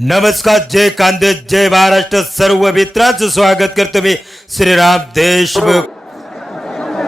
नमस्कार जय कांदे जय महाराष्ट्र सर्व मित्रांचं स्वागत करतो मी श्रीराम देशमुख.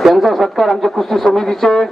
त्यांचा सत्कार आमच्या कुस्ती समितीचे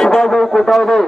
सुभाषभाऊ कोटावदे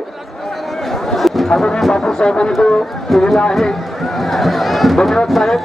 आदरणीय बापू साहेबांनी तो केलेला आहे. धन्यवाद साहेब.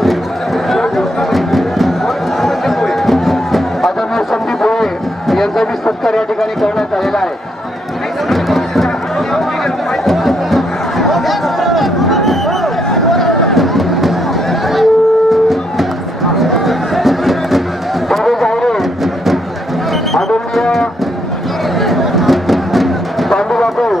आदरणीय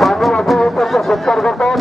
बांबू त्यांचा सत्कार करतात.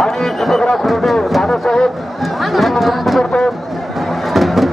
आणि चित्रकराज सुरडे दादासाहेब यांना विनंती करतो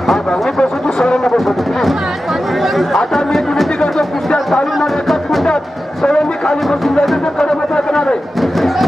हा भावनी तू सगळ्यांना बसवतो प्लीज आता मी विनंती करतो कुस्त्या चालू एकाच मिनिटात सगळ्यांनी खाली बसून जायचं तर कडे करणार आहे.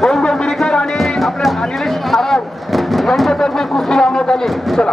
गोविंद मिरीकर आणि आपल्या अनिलेश महाराज यांच्यातर्फे कुस्ती लावण्यात आली चला.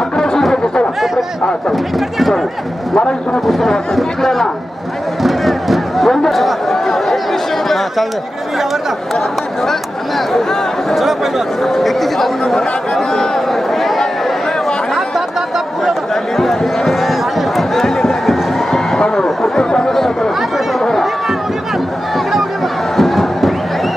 अकराशे रुपये चला. हा चला. चला. महाराज तुम्ही कुस्ती लावा. इकडे ना. यांच्या हॅलो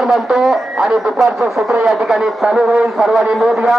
आभार मानतो आणि दुपारचं सत्र या ठिकाणी चालू होईल. सर्वांनी नोंद घ्या.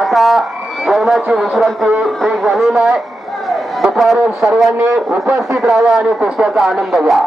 आता जेवणाची विश्रांती ब्रेक झालेली आहे दुपारून सर्वांनी उपस्थित राहा आणि कुस्त्याचा आनंद घ्या.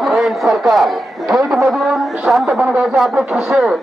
फ्रेंड सरकार गेट मधून शांतपणे द्यायचे आपले खिसे.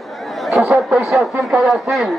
खिशात पैसे असतील काही असतील.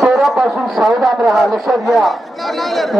चोरापासून सावधान राहा लक्षात घ्या.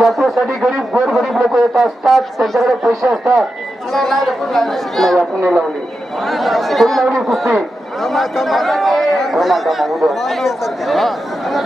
यात्रेसाठी गरीब गोरगरीब लोक येत असतात त्यांच्याकडे पैसे असतात. नाही आपण नाही लावली. कोणी लावली कुस्ती? हो ना,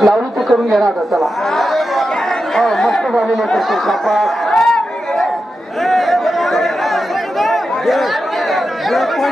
लावली ती करून घेणार चला? मस्त झालेली कुस्ती सापा हो, सर, सर, झाली कुस्ती झाली. झाली ना. आणि नको ना.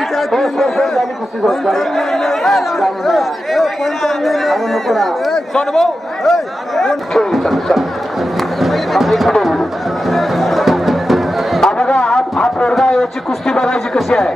खेळू, चला, चला. आम्ही इकडे बोलू. हा बघा हा हा पोरगा याची कुस्ती बघायची कशी आहे?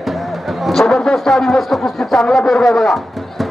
जबरदस्त आणि मस्त कुस्ती चांगला पोरगा बघा.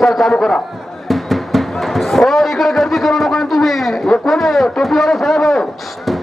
चल चालू करा. हो इकडे गर्दी करू नका तुम्ही. हे कोण आहे? टोपीवाला साहेब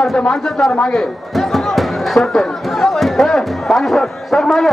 जाणार माणसं सर मागे. सर ते पाणी सर सर मागे.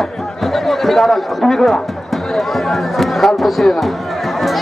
तुम्ही करा काल तशी ना.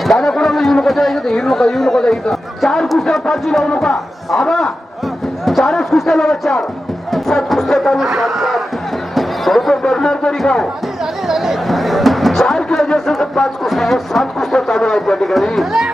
दादा कुणाला येऊ नको त्या इथं येऊ नका येऊ नको त्या चार कुस्त्या पाचवी लावू नका. आबा चारच कुस्त्या लावा चार. सात कुस्त्या चालू लोक बघणार तरी काय? चार किलो जास्त पाच कुस्त्या सात कुस्त्या चालू आहेत त्या ठिकाणी.